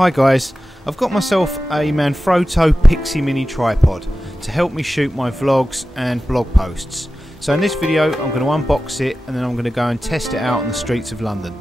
Hi guys, I've got myself a Manfrotto PIXI Mini tripod to help me shoot my vlogs and blog posts. So in this video I'm going to unbox it and then I'm going to go and test it out on the streets of London.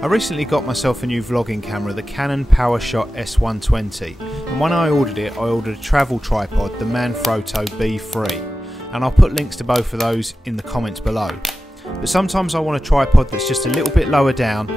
I recently got myself a new vlogging camera, the Canon PowerShot S120 and when I ordered it I ordered a travel tripod, the Manfrotto BeFree and I'll put links to both of those in the comments below. But sometimes I want a tripod that's just a little bit lower down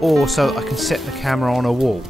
or so I can set the camera on a wall.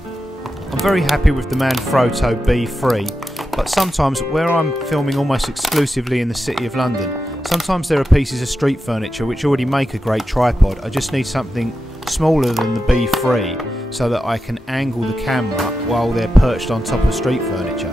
I'm very happy with the Manfrotto BeFree but sometimes where I'm filming almost exclusively in the city of London sometimes there are pieces of street furniture which already make a great tripod I just need something smaller than the BeFree so that I can angle the camera while they're perched on top of street furniture.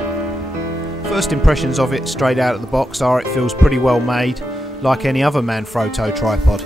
First impressions of it straight out of the box are it feels pretty well made like any other Manfrotto tripod.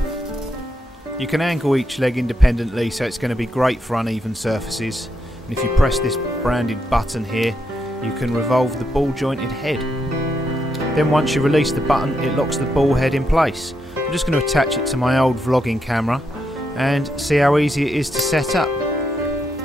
You can angle each leg independently so it's going to be great for uneven surfaces and if you press this branded button here you can revolve the ball jointed head. Then once you release the button it locks the ball head in place. I'm just going to attach it to my old vlogging camera and see how easy it is to set up.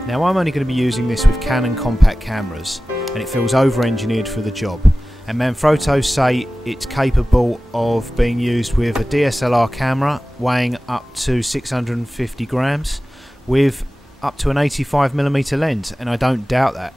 Now I'm only going to be using this with Canon compact cameras and it feels over engineered for the job and Manfrotto say it's capable of being used with a DSLR camera weighing up to 650 grams with up to an 85mm lens and I don't doubt that.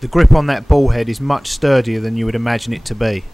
The grip on that ball head is much sturdier than you would imagine it to be.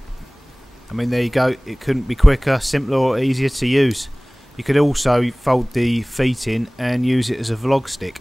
I mean there you go, it couldn't be quicker, simpler or easier to use. You could also fold the feet in and use it as a vlog stick.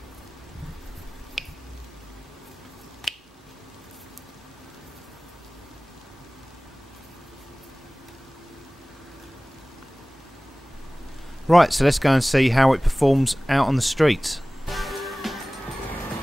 Right, so let's go and see how it performs out on the streets.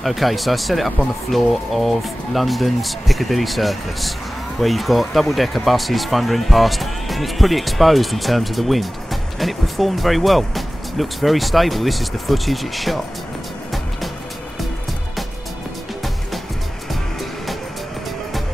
Okay, so I set it up on the floor of London's Piccadilly Circus, where you've got double-decker buses thundering past, and it's pretty exposed in terms of the wind. And it performed very well. It looks very stable. This is the footage it shot.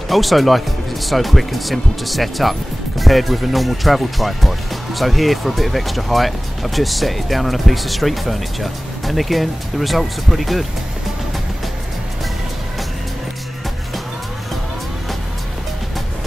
I also like it because it's so quick and simple to set up compared with a normal travel tripod. So here for a bit of extra height I've just set it down on a piece of street furniture and again the results are pretty good.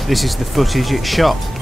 This is the footage it shot.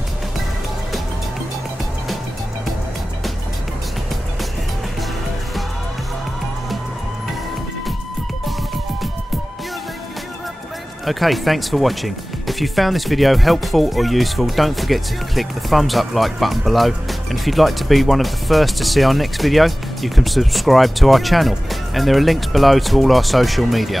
Okay, thanks for watching. If you found this video helpful or useful, don't forget to click the thumbs up like button below. And if you'd like to be one of the first to see our next video, you can subscribe to our channel. And there are links below to all our social media.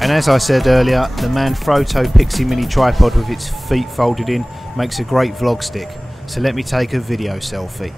And as I said earlier, the Manfrotto PIXI Mini tripod with its feet folded in makes a great vlog stick. So let me take a video selfie.